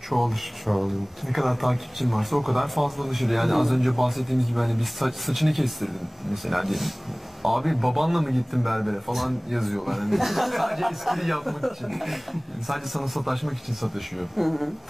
Çoğalır. Çoğalır. Ne kadar takipçin varsa o kadar fazlalaşır. Yani az önce bahsettiğimiz gibi hani bir saç, saçını kestirdin mesela diyelim. Abi babanla mı gittin berbere falan yazıyorlar. Hani sadece espri yapmak için. Yani sadece sana sataşmak için sataşıyor.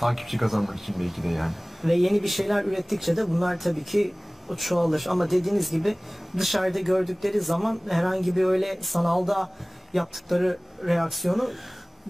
Takipçi kazanmak için belki de yani. Ve yeni bir şeyler ürettikçe de bunlar tabii ki çoğalır. Ama dediğiniz gibi dışarıda gördükleri zaman herhangi bir öyle sanalda yaptıkları reaksiyonu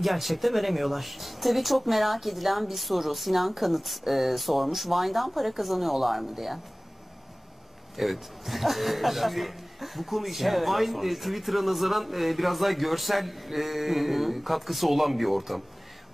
gerçekte veremiyorlar. Tabii çok merak edilen bir soru. Sinan Kanıt e, sormuş. Vine'dan para kazanıyorlar mı diye. Evet. Ee, şimdi bu konu için Evet. Vine e, Twitter'a nazaran e, biraz daha görsel e, katkısı olan bir ortam.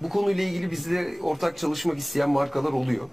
Bu konuyla ilgili bizle ortak çalışmak isteyen markalar oluyor.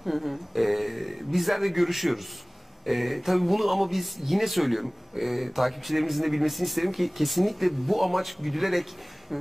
E, bizler de görüşüyoruz. E, tabii bunu ama biz yine söylüyorum. E, takipçilerimizin de bilmesini isterim ki kesinlikle bu amaç güdülerek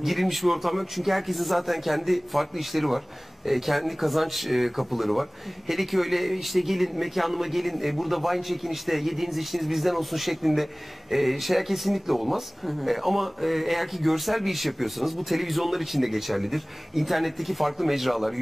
girilmiş bir ortam yok. Çünkü herkesin zaten kendi farklı işleri var. E, kendi kazanç e, kapıları var. Hele ki öyle işte gelin mekanıma gelin e, burada wine çekin işte yediğiniz içtiğiniz bizden olsun şeklinde e, şeye kesinlikle olmaz. E, ama e, eğer ki görsel bir iş yapıyorsanız bu televizyonlar için de geçerlidir. İnternetteki farklı mecralar, e,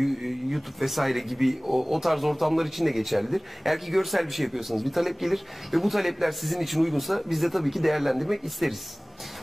YouTube vesaire gibi o, o tarz ortamlar için de geçerlidir. Eğer ki görsel bir şey yapıyorsanız bir talep gelir ve bu talepler sizin için uygunsa biz de tabii ki değerlendirmek isteriz.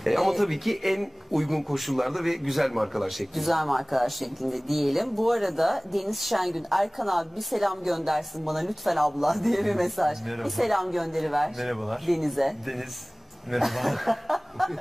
E, ama tabii ki en uygun koşullarda ve güzel markalar şeklinde. Güzel markalar şeklinde diyelim. Bu arada Deniz Şengün, Erkan abi bir selam göndersin bana lütfen abla diye bir mesaj. Merhaba. bir selam gönderiver Merhabalar. Deniz'e. Deniz. Merhaba.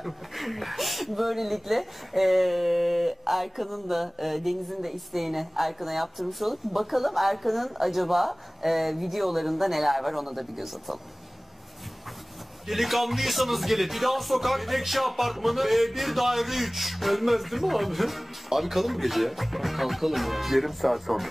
Böylelikle eee, Erkan'ın da eee, Deniz'in de isteğini Erkan'a yaptırmış olduk. Bakalım Erkan'ın acaba eee, videolarında neler var ona da bir göz atalım. Delikanlıysanız gelin. Fidan Sokak, Ekşi Apartmanı, B1 Daire 3. Ölmez değil mi abi? Abi kalın mı gece ya? Kalkalım ya. Yarım saat sonra.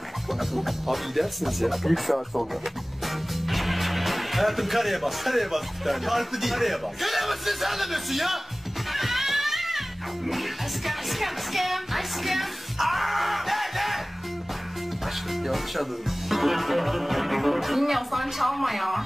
Abi gidersiniz ya. Bir saat sonra. Hayatım kareye bas, kareye bas bir tane. Çarpı değil, kareye bas. Kareye basın sen demiyorsun ya. Aşkım aşkım aşkım aşkım. Yanlış anladım. Bilmiyorsan çalma ya.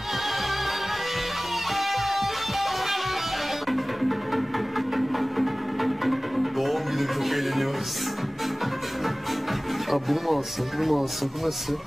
Abi bunu mu alsın, bunu mu alsın, bu nasıl? Abi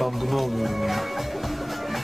ben bunu alıyorum ya.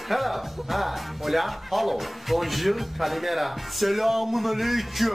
Hello. Ha. Hola. Hello. Bonjour. Kalimera. Selamun aleyküm.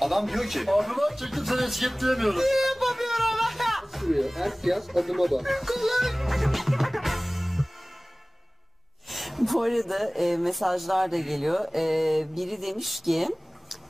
Adam diyor ki. Abi ben çektim seni etiketleyemiyorum. Bu arada e, mesajlar da geliyor. E, biri demiş ki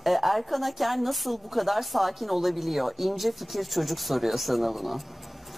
e, Erkan Aker nasıl bu kadar sakin olabiliyor? İnce fikir çocuk soruyor sana bunu.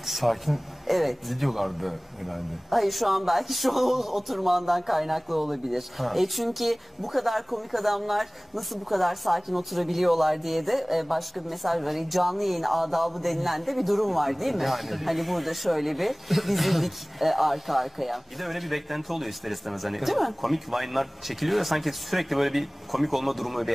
Sakin Evet. videolarda herhalde. Hayır şu an belki şu an oturmandan kaynaklı olabilir. Ha. E, çünkü bu kadar komik adamlar nasıl bu kadar sakin oturabiliyorlar diye de e, başka bir mesaj var. E, Canlı yayın adabı denilen de bir durum var değil mi? Yani. Hani burada şöyle bir dizildik e, arka arkaya. Bir de öyle bir beklenti oluyor ister istemez hani Değil mi? komik vine'lar çekiliyor ya sanki sürekli böyle bir komik olma durumu, bir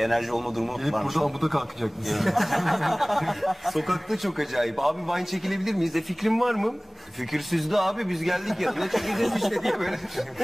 enerji olma durumu Gelip varmış. burada amuda kalkacak mısın? Sokakta çok acayip. Abi wine çekilebilir miyiz? E fikrin var mı? Fikir sizde abi biz geldik yanına çekeceğiz işte diye böyle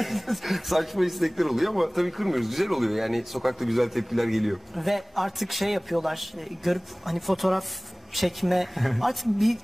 saçma istekler oluyor ama tabii kırmıyoruz. Güzel oluyor yani sokakta güzel tepkiler geliyor. Ve artık şey yapıyorlar, e, görüp hani fotoğraf çekme, artık bir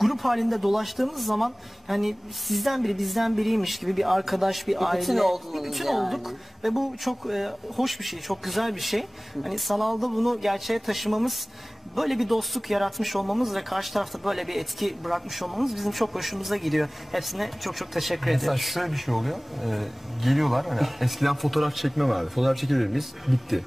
grup halinde dolaştığımız zaman yani sizden biri bizden biriymiş gibi bir arkadaş, bir Bir aile, bütün bir bütün yani. olduk ve bu çok e, hoş bir şey, çok güzel bir şey. Hani sanalda bunu gerçeğe taşımamız, böyle bir dostluk yaratmış olmamız ve karşı tarafta böyle bir etki bırakmış olmamız bizim çok hoşumuza gidiyor. Hepsine çok çok teşekkür Mesela ederim. şöyle bir şey oluyor. Ee, geliyorlar hani eskiden fotoğraf çekme vardı. Fotoğraf çekilir miyiz? Bitti.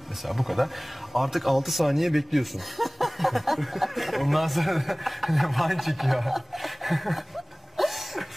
Mesela bu kadar. Artık 6 saniye bekliyorsun. Ondan sonra da van çekiyor.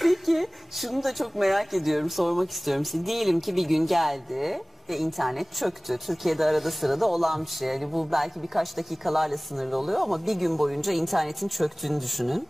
Peki şunu da çok merak ediyorum, sormak istiyorum size. Diyelim ki bir gün geldi ve internet çöktü. Türkiye'de arada sırada olan bir şey. Yani bu belki birkaç dakikalarla sınırlı oluyor ama bir gün boyunca internetin çöktüğünü düşünün.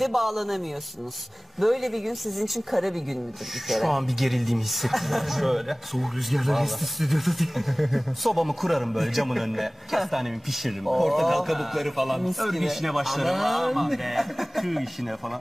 Ve bağlanamıyorsunuz. Böyle bir gün sizin için kara bir gün müdür bir kere? Şu an bir gerildiğimi hissettim. Şöyle. Soğuk rüzgarlar esti stüdyoda diye. Sobamı kurarım böyle camın önüne. Kestanemi pişiririm. Portakal kabukları falan. Mis Örgü işine başlarım. Aman be. Kığ işine falan.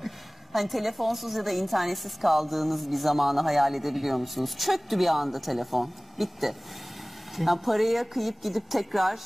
Hani telefonsuz ya da internetsiz kaldığınız bir zamanı hayal edebiliyor musunuz? Çöktü bir anda telefon. Bitti. Yani paraya kıyıp gidip tekrar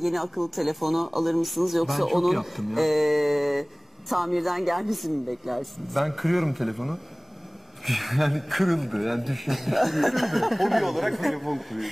yeni akıllı telefonu alır mısınız yoksa Ben çok onun yaptım ya. e, tamirden gelmesini mi beklersiniz? Ben kırıyorum telefonu. yani kırıldı yani düşüyor. Hobi olarak telefon kuruyor.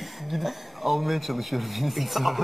Almaya çalışıyorum yenisini sonra.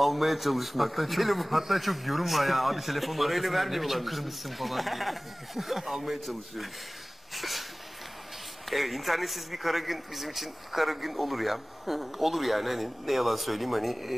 Almaya çalışmak. hatta çok, hatta çok yorum var ya abi telefonu Parayla vermiyorlar kırmışsın falan diye. Almaya çalışıyorum. Evet internetsiz bir kara gün bizim için kara gün olur ya. Olur yani hani ne yalan söyleyeyim hani e,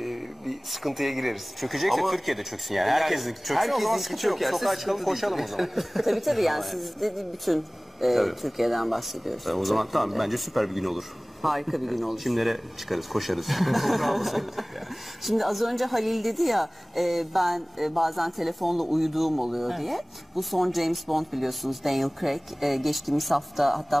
bir sıkıntıya gireriz. Çökecekse Ama- Türkiye'de çöksün yani. Herkesin çöksün o zaman sıkıntı yok. Sokağa çıkalım koşalım o zaman. tabii tabii yani siz de bütün e, Türkiye'den bahsediyoruz. o zaman tamam bence süper bir gün olur. Harika bir gün olur. Kimlere çıkarız, koşarız. Şimdi az önce Halil dedi ya e, ben e, bazen telefonla uyuduğum oluyor diye. Bu son James Bond biliyorsunuz Daniel Craig e, geçtiğimiz hafta hatta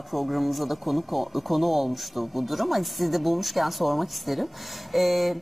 programımıza da konu konu olmuştu bu durum. Hani sizi de bulmuşken sormak isterim. E,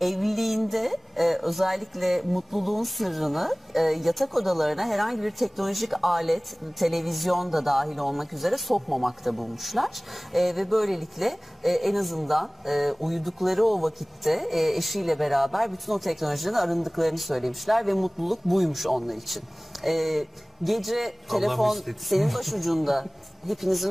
evliliğinde e, özellikle mutluluğun sırrını e, yatak odalarına herhangi bir teknolojik alet, televizyon da dahil olmak üzere sokmamakta bulmuşlar. E, ve böylelikle e, en azından e, uyudukları o vakitte e, eşiyle beraber bütün o teknolojiden arındıklarını söylemişler ve mutluluk buymuş onlar için. E, gece telefon senin başucunda. Hepinizin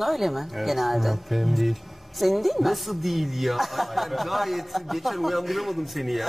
öyle mi genelde? Benim değil. Senin değil mi? Nasıl değil ya? Aynen, gayet geçen uyandıramadım seni ya.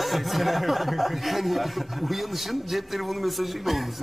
yani uyanışın cep telefonu mesajıyla olmuş.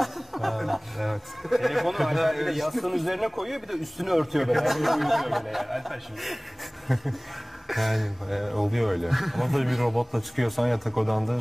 Evet. Telefonu Alper bir de yastığın üzerine koyuyor bir de üstünü örtüyor böyle. Böyle uyutuyor böyle yani. Alper şimdi. Yani e, oluyor öyle. Ama tabii bir robotla çıkıyorsan yatak odanda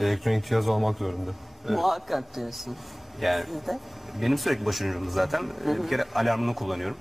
elektronik cihaz olmak zorunda. Muhakkak diyorsun. Yani Neden? benim sürekli başucumda zaten. Bir kere alarmını kullanıyorum.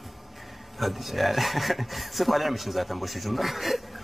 Hadi. Yani sırf alarm için zaten başucumda.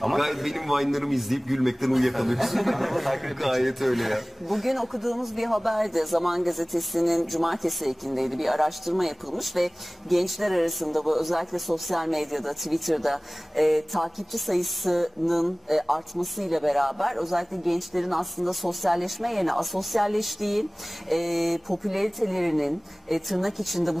Ama Gayet benim Vine'larımı izleyip gülmekten uyuyakalıyorsun. Gayet öyle ya. Bugün okuduğumuz bir haberde Zaman Gazetesi'nin cumartesi ekindeydi bir araştırma yapılmış ve gençler arasında bu özellikle sosyal medyada, Twitter'da e, takipçi sayısının e, artmasıyla beraber özellikle gençlerin aslında sosyalleşme yerine asosyalleştiği, e, popülaritelerinin e, tırnak içinde bu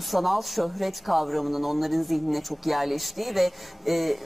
sanal şöhret kavramının onların zihnine çok yerleştiği ve e,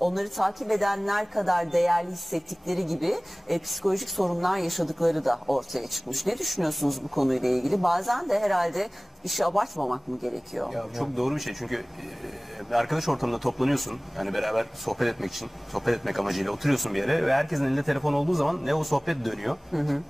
onları onları takip edenler kadar değerli hissettikleri gibi e, psikolojik sorunlar yaşadıkları da ortaya çıkmış. Ne düşünüyorsunuz bu konuyla ilgili? Bazen de herhalde işi abartmamak mı gerekiyor? Ya çok doğru bir şey çünkü e, bir arkadaş ortamında toplanıyorsun yani beraber sohbet etmek için sohbet etmek amacıyla oturuyorsun bir yere ve herkesin elinde telefon olduğu zaman ne o sohbet dönüyor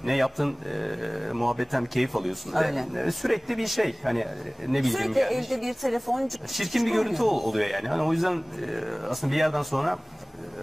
ne yaptığın e, muhabbetten bir keyif alıyorsun Öyle. Ve, e, sürekli bir şey hani e, ne bileyim Sürekli yani elde bir telefon çirkin bir görüntü ol- oluyor yani hani o yüzden e, aslında bir yerden sonra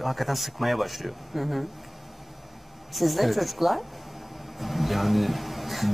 e, hakikaten sıkmaya başlıyor. Sizde çocuklar? Yani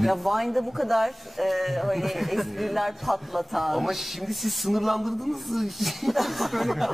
Ya Vine'da bu kadar e, hani espriler patlatan. Ama şimdi siz sınırlandırdınız. Böyle.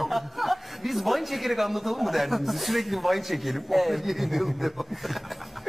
Biz Vine çekerek anlatalım mı derdimizi? Sürekli Vine çekelim. Yayınlayalım devam.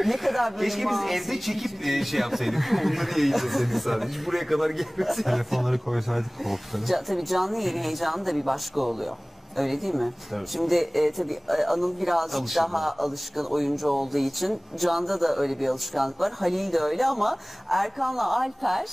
ne kadar böyle Keşke biz masum. evde çekip e, şey yapsaydık. Onları yayınlasaydık sadece. Hiç buraya kadar gelmesin. Telefonları koysaydık koltuklara. Ca- tabii canlı yayın heyecanı da bir başka oluyor. Öyle değil mi? Tabii. Şimdi e, tabii e, Anıl birazcık daha alışkın oyuncu olduğu için Can'da da öyle bir alışkanlık var. Halil de öyle ama Erkan'la Alper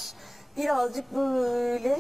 birazcık böyle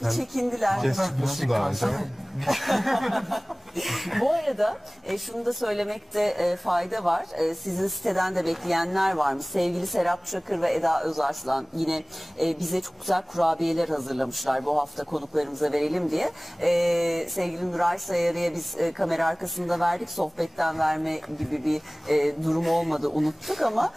bir çekindiler. Ses çıkması daha önce. Bu arada e, şunu da söylemekte e, fayda var. E, sizin siteden de bekleyenler var mı? Sevgili Serap Çakır ve Eda Özarslan yine e, bize çok güzel kurabiyeler hazırlamışlar bu hafta konuklarımıza verelim diye. E, sevgili Nuray Sayarı'ya biz e, kamera arkasında verdik. Sohbetten verme gibi bir e, durum olmadı. Unuttuk ama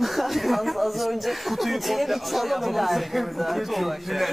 az, az önce kutuyu bir çalamadılar burada.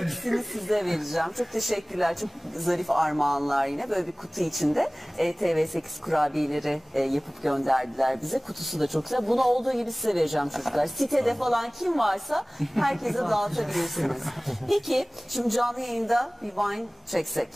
İkisini size vereceğim. Çok teşekkürler. Çok zarif armağanlar yine. Böyle bir kutu içinde TV8 kurabiyeleri e, yapıp gönderdiler bize. Kutusu da çok güzel. Bunu olduğu gibi size vereceğim çocuklar. Sitede falan kim varsa herkese dağıtabilirsiniz. Peki şimdi canlı yayında bir wine çeksek.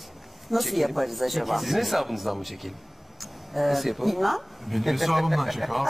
Nasıl Çekelim. yaparız acaba? Sizin hesabınızdan mı çekelim? Ee, Nasıl yapalım? Bilmem. benim hesabımdan çek abi.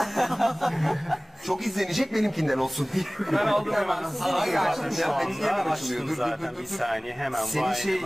Çok izlenecek benimkinden olsun diye. Ben aldım hemen. Hayır, açtım ya. Ben izleyemedim Açtım açılıyor. Dur, dur, zaten dur, bir dur. saniye hemen Senin Senin şey-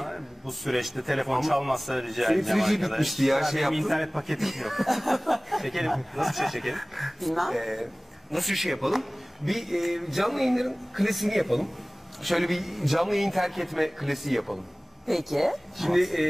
bu süreçte telefon çalmazsa rica Senin edeceğim 3G arkadaş. bitmişti ya, şey benim yaptın. internet paketim yok. çekelim. Nasıl bir şey çekelim? Bilmem. Ee, nasıl bir şey yapalım? Bir e, canlı yayınların klasiğini yapalım. Şöyle bir canlı yayın terk etme klasiği yapalım. Peki. Şimdi e,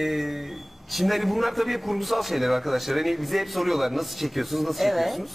Şimdi hani bunlar tabii hep kurgusal şeyler arkadaşlar. Hani bize hep soruyorlar nasıl çekiyorsunuz, nasıl Evet. çekiyorsunuz?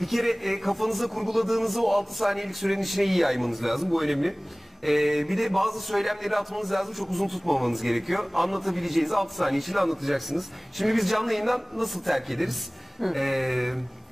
Bir kere e, kafanızda kurguladığınızı o 6 saniyelik sürenin içine iyi yaymanız lazım. Bu önemli. E, bir de bazı söylemleri atmanız lazım. Çok uzun tutmamanız gerekiyor. Anlatabileceğinizi 6 saniye içinde anlatacaksınız. Şimdi biz canlı yayından nasıl terk ederiz? E,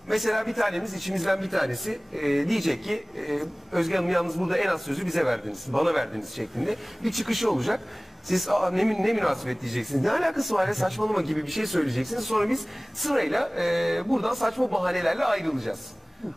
mesela bir tanemiz, içimizden bir tanesi e, diyecek ki e, Özge Hanım yalnız burada en az sözü bize verdiniz, bana verdiniz şeklinde bir çıkışı olacak. Siz Aa, ne, ne münasebet diyeceksiniz, ne alakası var ya saçmalama gibi bir şey söyleyeceksiniz. Sonra biz sırayla e, buradan saçma bahanelerle ayrılacağız.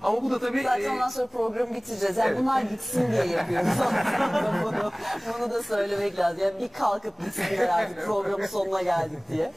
Ama bu da tabii... Zaten e, ondan sonra programı bitireceğiz. Yani evet. bunlar gitsin diye yapıyoruz aslında bunu. Bunu da söylemek lazım. Yani bir kalkıp gitsinler artık programın sonuna geldik diye.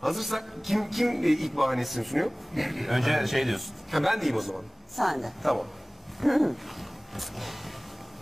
hazırsak kim kim e, ilk bahanesini sunuyor? Önce şey diyorsun. Ha, ben diyeyim o zaman. Sen de. Tamam.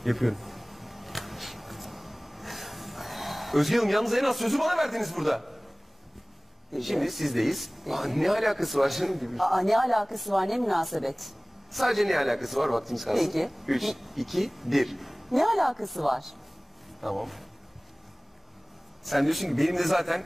Yapıyorum. Özge Hanım yalnız en az sözü bana verdiniz burada. Şimdi sizdeyiz. Aa, ne alakası var şimdi? Aa, ne alakası var ne münasebet? Sadece ne alakası var vaktimiz kalsın. Peki. 3, 2, 1. Ne alakası var? Tamam. Sen diyorsun ki benim de zaten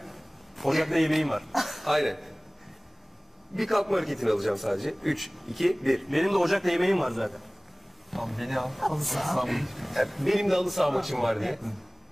Ocakta yemeğim var. aynen. Bir kalkma hareketini alacağım sadece. 3, 2, 1. Benim de ocakta yemeğim var zaten. Tamam beni al. Halı saha. Yani benim de halı saha maçım var diye.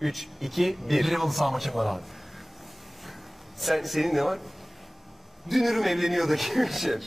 3, 2, 1. Benim halı saha maçım var abi. Sen, senin ne var? Dünürüm evleniyor da bir şey.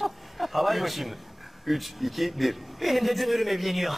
Halay mı şimdi? 3, 2, 1. Benim de dünürüm evleniyor.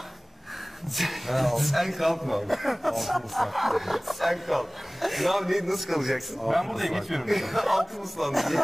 Sen kalkma abi. Sen kalk. Ne abi ne, nasıl kalacaksın? Ben buradayım gitmiyorum. Altın ıslandı diye.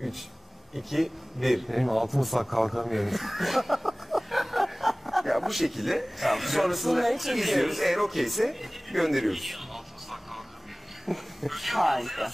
3, 2, 1. Benim altım ıslak kalkamıyorum. Bu şekilde sonrasında Bunları çekiyoruz. izliyoruz. Eğer okeyse gönderiyoruz. Harika.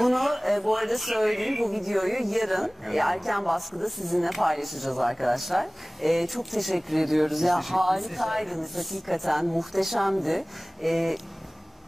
Bunu e, bu arada söyleyeyim bu videoyu yarın e, erken baskıda sizinle paylaşacağız arkadaşlar. E, çok teşekkür ediyoruz. Ya harikaydınız hakikaten muhteşemdi. E,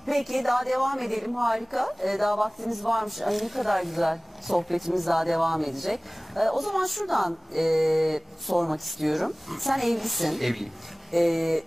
peki daha devam edelim harika. E, daha vaktimiz varmış. Ay ne kadar güzel sohbetimiz daha devam edecek. E, o zaman şuradan e, sormak istiyorum. Sen evlisin. Evliyim. E,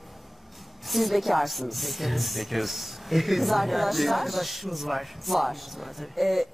siz bekarsınız. Bekarız. Kız arkadaşlar Arkadaşımız var. var. Ee,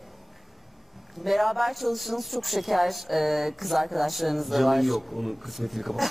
beraber çalıştığınız çok şeker e, kız arkadaşlarınız da var. Canın yok. Onun kısmetini kapat.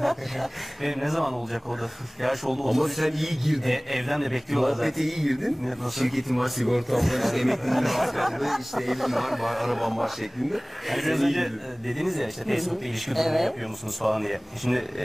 Benim ne zaman olacak o da? Yaş oldu. Ama sen iyi girdin. E, evden de bekliyorlar Muhabbete zaten. iyi girdin. Ne, nasıl? Şirketin var, sigortam var, işte emekliliğin var, kaldı, işte evim var, var, arabam var şeklinde. Yani biraz önce girdin. e, dediniz ya işte Facebook'ta ilişki durumu Evet. yapıyor musunuz falan diye. Şimdi e,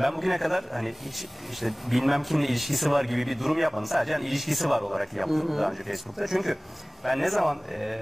ben bugüne kadar hani hiç işte bilmem kimle ilişkisi var gibi bir durum yapmadım. Sadece hani ilişkisi var olarak yaptım daha önce Facebook'ta. Çünkü ben ne zaman e,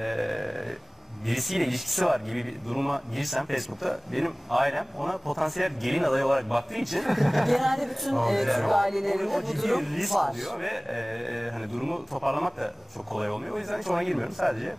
birisiyle ilişkisi var gibi bir duruma girsem Facebook'ta benim ailem ona potansiyel gelin adayı olarak baktığı için Genelde bütün e, Türk ailelerinde bu durum risk var. oluyor ve e, hani durumu toparlamak da çok kolay olmuyor. O yüzden hiç ona girmiyorum. Sadece e,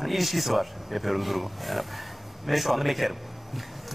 hani ilişkisi var yapıyorum durumu. Yani, ve şu anda bekarım.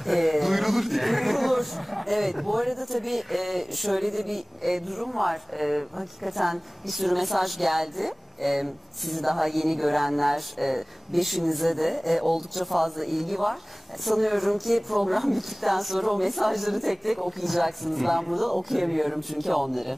Ee, Duyurulur diye. Duyurulur. Evet bu arada tabii e, şöyle de bir e, durum var. E, hakikaten bir sürü mesaj geldi. E, sizi daha yeni görenler, e, beşinize de e, oldukça fazla ilgi var. Sanıyorum ki program bittikten sonra o mesajları tek tek okuyacaksınız. Ben burada okuyamıyorum çünkü onları.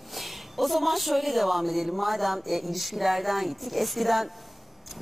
O zaman şöyle devam edelim. Madem e, ilişkilerden gittik. Eskiden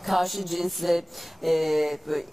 karşı cinsle e, böyle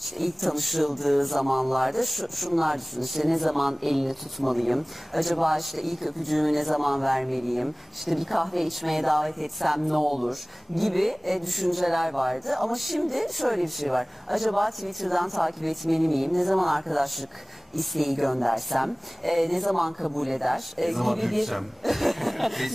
işte ilk tanışıldığı zamanlarda şu, şunlar düşün işte ne zaman elini tutmalıyım? Acaba işte ilk öpücüğümü ne zaman vermeliyim? İşte bir kahve içmeye davet etsem ne olur? Gibi e, düşünceler vardı. Ama şimdi şöyle bir şey var. Acaba Twitter'dan takip etmeli miyim? Ne zaman arkadaşlık isteği göndersem? E, ne zaman kabul eder? E, Zaman gibi bir.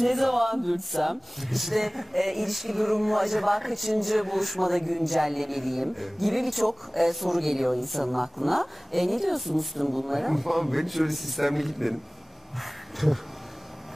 ne zaman dürtsem işte e, ilişki durumumu acaba kaçıncı buluşmada güncellemeliyim gibi birçok e, soru geliyor insanın aklına. E, ne diyorsunuz tüm bunlara? Abi ben hiç öyle sistemli gitmedim.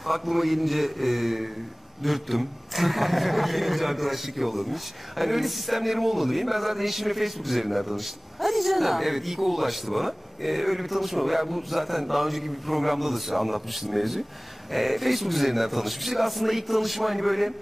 Aklıma gelince e, dürttüm. gelince arkadaşlık yollamış. Hani öyle sistemlerim olmadı benim. Ben zaten eşimle Facebook üzerinden tanıştım. Hadi canım. Tabii, evet ilk o ulaştı bana. Ee, öyle bir tanışma. Yani bu zaten daha önceki bir programda da anlatmıştım mevzuyu. Ee, Facebook üzerinden tanışmıştık. Aslında ilk tanışma hani böyle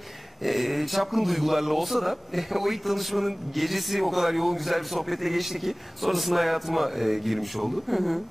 e, çapkın duygularla olsa da e, o ilk tanışmanın gecesi o kadar yoğun güzel bir sohbete geçti ki sonrasında hayatıma e, girmiş oldu.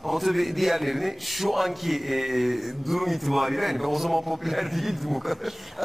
Ama tabii diğerlerini şu anki e, durum itibariyle ben o zaman popüler değildim o kadar.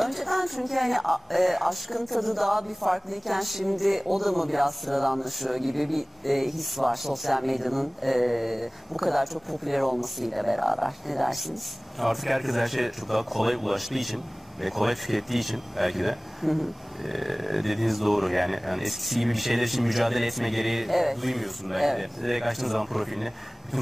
Önceden çünkü hani a- e, aşkın tadı daha bir farklıyken şimdi o da mı biraz sıradanlaşıyor gibi bir e, his var sosyal medyanın e, bu kadar çok popüler olmasıyla beraber. Ne dersiniz? Artık herkes her şeye çok daha kolay ulaştığı için ve kolay tükettiği için belki de eee, dediğiniz doğru yani, yani eskisi gibi bir şeyler için mücadele etme gereği Evet. duymuyorsun belki Evet. de. Direkt açtığın zaman profilini bütün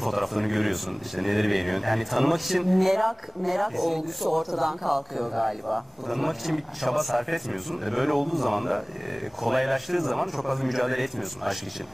fotoğraflarını görüyorsun. işte neleri beğeniyorsun. Yani tanımak için Merak merak olgusu ortadan kalkıyor galiba. tanımak için bir çaba sarf etmiyorsun. E, Böyle olduğu zaman da e, kolaylaştığı zaman çok fazla mücadele etmiyorsun aşk için.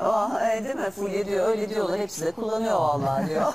Aa, e, değil mi? Fulya diyor öyle diyorlar hepsi de kullanıyor vallahi diyor.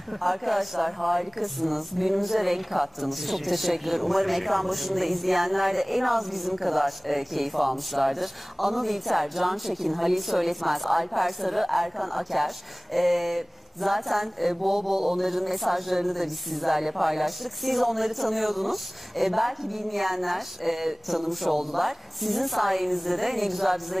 Arkadaşlar harikasınız. Günümüze renk kattınız. Çok teşekkürler. Umarım ekran başında izleyenler de en az bizim kadar e, keyif almışlardır. Anıl İlter, Can Çekin, Halil Söyletmez, Alper Sarı, Erkan Aker. E, Zaten e, bol bol onların mesajlarını da biz sizlerle paylaştık. Siz onları tanıyordunuz. E, belki bilmeyenler e, tanımış oldular. Sizin sayenizde de ne güzel biz de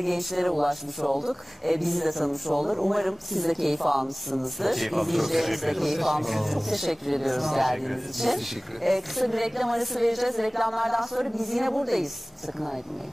gençlere ulaşmış olduk. E, bizi de tanımış oldular. Umarım siz de keyif almışsınızdır. Keyif İzleyicileriniz de keyif almışsınız. Çok teşekkür ediyoruz geldiğiniz için. Teşekkür ederim. E, kısa bir reklam arası vereceğiz. Reklamlardan sonra biz yine buradayız. Sakın ayrılmayın.